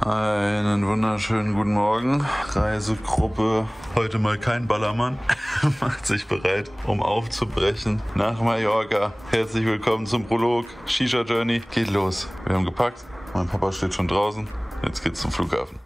Einen wunderschönen guten Morgen. Reisegruppe, heute mal kein Ballermann, macht sich bereit, um aufzubrechen nach Mallorca. Herzlich willkommen zum Prolog. Shisha Journey geht los. Wir haben gepackt. Mein Papa steht schon draußen. Jetzt geht's zum Flughafen.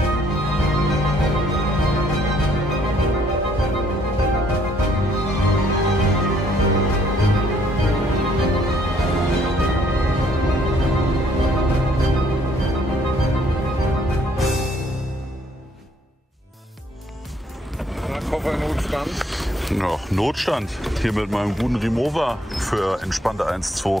Ja, Notstand. Hier mit meinem guten Remover für entspannte 1-2.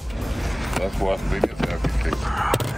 Das, du den jetzt hergekriegt?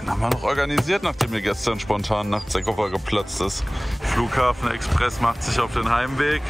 Den haben wir noch organisiert, nachdem mir gestern spontan nachts der Koffer geplatzt ist. Flughafen Express macht sich auf den Heimweg.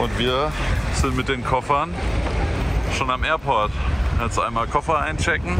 Und wir sind mit den Koffern schon am Airport. Jetzt einmal Koffer einchecken.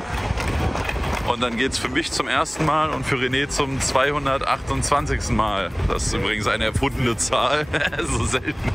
Und dann geht es für mich zum ersten Mal und für René zum 228. Mal. Das ist übrigens eine erfundene Zahl. so selten.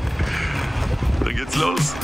Dann geht's los.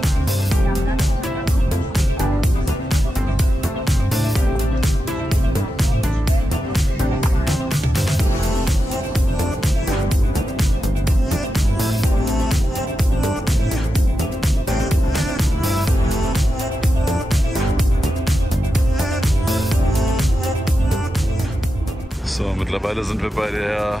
So, mittlerweile sind wir bei der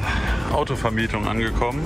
Autovermietung angekommen.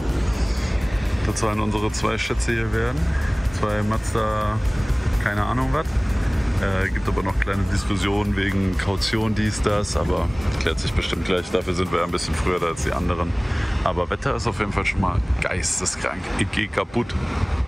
Das sollen unsere zwei Schätze hier werden. Zwei Mazda, keine Ahnung was. Äh, gibt aber noch kleine Diskussionen wegen Kaution, dies, das, aber klärt sich bestimmt gleich. Dafür sind wir ein bisschen früher da als die anderen. Aber Wetter ist auf jeden Fall schon mal geisteskrank. Ich gehe kaputt.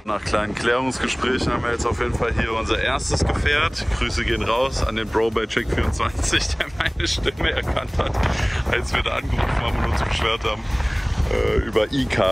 Nach kleinen Klärungsgesprächen haben wir jetzt auf jeden Fall hier unser erstes Gefährt. Grüße gehen raus an den Bro bei Check24, der meine Stimme erkannt hat, als wir da angerufen haben und uns beschwert haben äh, über IK.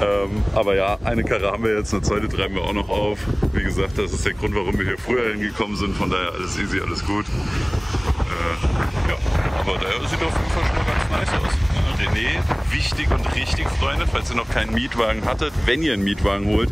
Ähm, aber ja, eine Karre haben wir jetzt, eine zweite treiben wir auch noch auf. Wie gesagt, das ist der Grund, warum wir hier früher hingekommen sind. Von daher alles easy, alles gut. Äh, ja, aber der sieht auf jeden Fall schon mal ganz nice aus. René, wichtig und richtig, Freunde, falls ihr noch keinen Mietwagen hattet, wenn ihr einen Mietwagen holt,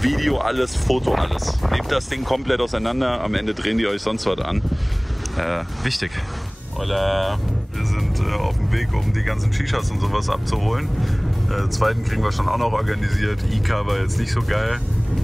Video alles, Foto alles. Nehmt das Ding komplett auseinander, am Ende drehen die euch sonst was an. Äh, wichtig. Hola. Wir sind äh, auf dem Weg, um die ganzen Shishas und sowas abzuholen. Äh, zweiten kriegen wir schon auch noch organisiert. Ika war jetzt nicht so geil.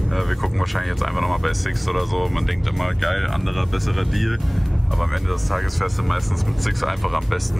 Äh, wir gucken wahrscheinlich jetzt einfach nochmal bei Six oder so. Man denkt immer, geil, anderer, besserer Deal. Aber am Ende des Tages fährst du meistens mit Six einfach am besten.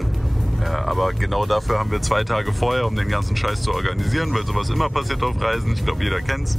Äh, aber genau dafür haben wir zwei Tage vorher, um den ganzen Scheiß zu organisieren, weil sowas immer passiert auf Reisen. Ich glaube, jeder kennt's.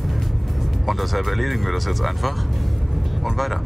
Und deshalb erledigen wir das jetzt einfach und weiter.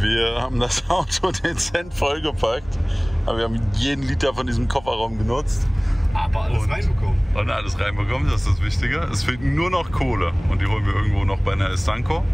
Wir haben das Auto dezent vollgepackt, aber wir haben jeden Liter von diesem Kofferraum genutzt Aber alles Und- reinbekommen. und alles reinbekommen, das ist das Wichtige. Es fehlt nur noch Kohle und die holen wir irgendwo noch bei einer Estanco.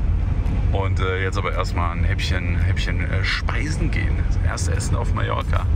Und äh, jetzt aber erstmal ein Häppchen, Häppchen äh, Speisen gehen. Das erste Essen auf Mallorca.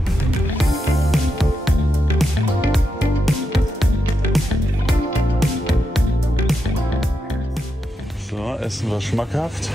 So, Essen war schmackhaft.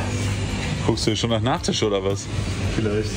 Guckst du hier schon nach Nachtisch oder was? Vielleicht.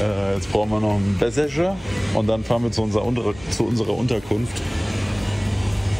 Äh, jetzt brauchen wir noch ein Bessage und dann fahren wir zu unserer, unter zu unserer Unterkunft.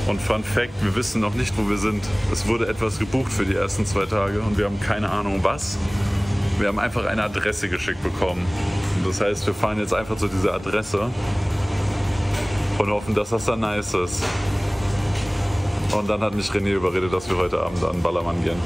Und Fun Fact, wir wissen noch nicht, wo wir sind. Es wurde etwas gebucht für die ersten zwei Tage und wir haben keine Ahnung was. Wir haben einfach eine Adresse geschickt bekommen. Und das heißt, wir fahren jetzt einfach zu dieser Adresse und hoffen, dass das dann nice ist. Und dann hat mich René überredet, dass wir heute Abend an Ballermann gehen.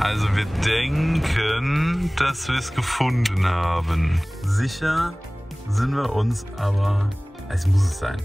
Also wir denken, dass wir es gefunden haben. Sicher sind wir uns, aber es muss es sein.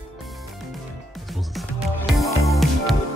Es muss es sein.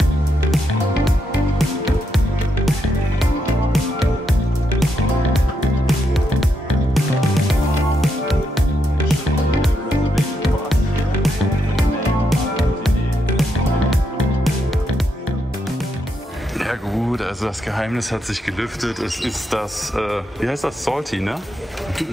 Gut, also das Geheimnis hat sich gelüftet. Es ist das, äh, wie heißt das? Salty, ne?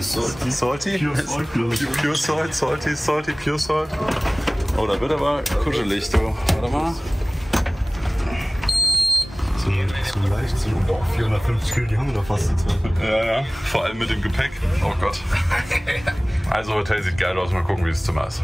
Salty. Salty? Pure Salt. Pure Salt, Salty, Salty, Pure Salt. Oh, da wird aber kuschelig, du. Warte mal. So, so leicht sind auch 450 Kilo, die haben wir doch fast. Ja, ja. Vor allem mit dem Gepäck. Oh Gott. Also Hotel sieht geil aus. Mal gucken, wie das Zimmer ist.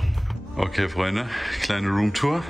Okay, Freunde. Kleine Roomtour.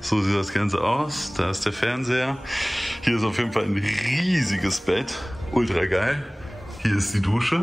So sieht das Ganze aus. Da ist der Fernseher. Hier ist auf jeden Fall ein riesiges Bett. Ultra geil. Hier ist die Dusche.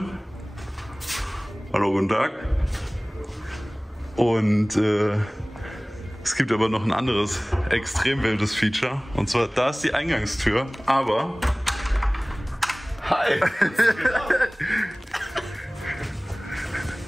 Hallo, guten Tag. Und äh, es gibt aber noch ein anderes extrem wildes Feature. Und zwar, da ist die Eingangstür. Aber Hi!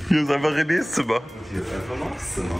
Hier ist einfach Renés Zimmer. Hier ist einfach das Zimmer.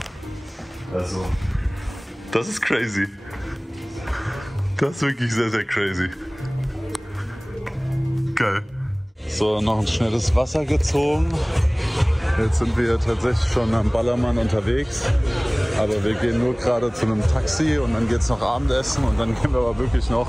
Also, Das ist crazy. Das ist wirklich sehr, sehr crazy. Geil. So, noch ein schnelles Wasser gezogen. Jetzt sind wir tatsächlich schon am Ballermann unterwegs. Aber wir gehen nur gerade zu einem Taxi und dann geht's noch Abendessen und dann gehen wir aber wirklich noch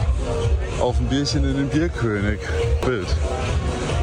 auf ein Bierchen in den Bierkönig. Bild.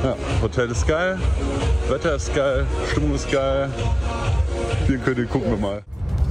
Ja, Hotel ist geil, Wetter ist geil, Stimmung ist geil. Bierkönig gucken wir mal.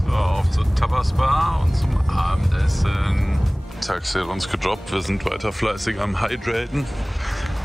So, auf zur Tapas Bar und zum Abendessen. Taxi hat uns gedroppt, wir sind weiter fleißig am Hydraten.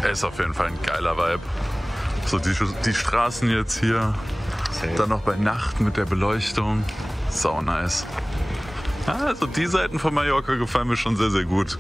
Er ist auf jeden Fall ein geiler Vibe. So die, die Straßen jetzt hier, dann noch bei Nacht mit der Beleuchtung. Sau nice. Also die Seiten von Mallorca gefallen mir schon sehr, sehr gut.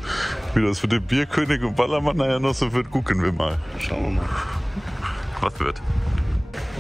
Wie das mit dem Bierkönig und Ballermann nachher noch so wird, gucken wir mal. schauen wir mal. Was wird?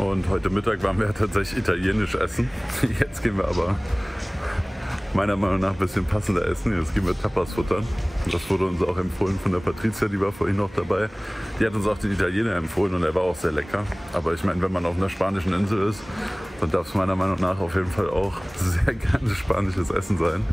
Und heute Mittag waren wir tatsächlich italienisch essen. Jetzt gehen wir aber meiner Meinung nach ein bisschen passender essen. Jetzt gehen wir Tapas futtern. Das wurde uns auch empfohlen von der Patricia, die war vorhin noch dabei. Die hat uns auch den Italiener empfohlen und er war auch sehr lecker. Aber ich meine, wenn man auf einer spanischen Insel ist, dann darf es meiner Meinung nach auf jeden Fall auch sehr gerne spanisches Essen sein.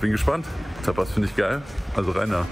Bin gespannt. Tapas finde ich geil. Also Rainer.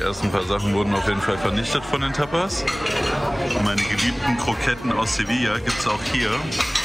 Ersten paar Sachen wurden auf jeden Fall vernichtet von den Tapas. Meine geliebten Kroketten aus Sevilla gibt es auch hier.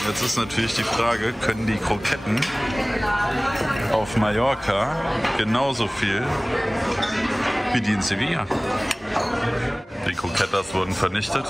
Jetzt ist natürlich die Frage, können die Kroketten auf Mallorca genauso viel wie die in Sevilla? Die Krokettas wurden vernichtet.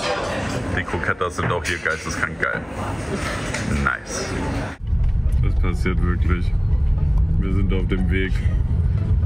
Die Krokettas sind auch hier geisteskrank geil. Nice. Das passiert wirklich. Wir sind auf dem Weg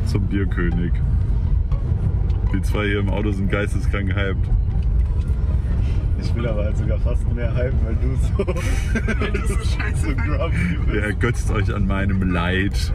zum Bierkönig. Die zwei hier im Auto sind geisteskrank hyped. Ich will aber halt sogar fast mehr hypen, weil du so, so grumpy bist. Ihr ergötzt euch an meinem Leid.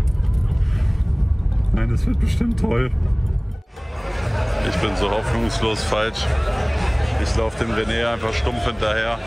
Nein, das wird bestimmt toll. Ich bin so hoffnungslos falsch. Ich laufe dem René einfach stumpf hinterher.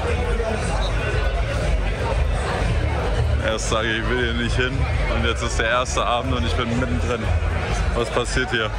Erst sage ich, ich will hier nicht hin. Und jetzt ist der erste Abend und ich bin mittendrin. Was passiert hier?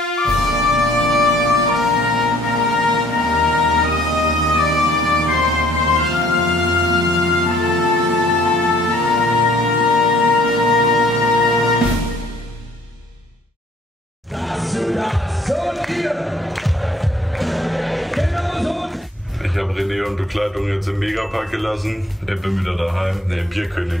René und Bekleidung jetzt im Megapark gelassen. Ich bin wieder daheim. Ne, Bierkönig.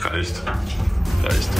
Reicht. Reicht.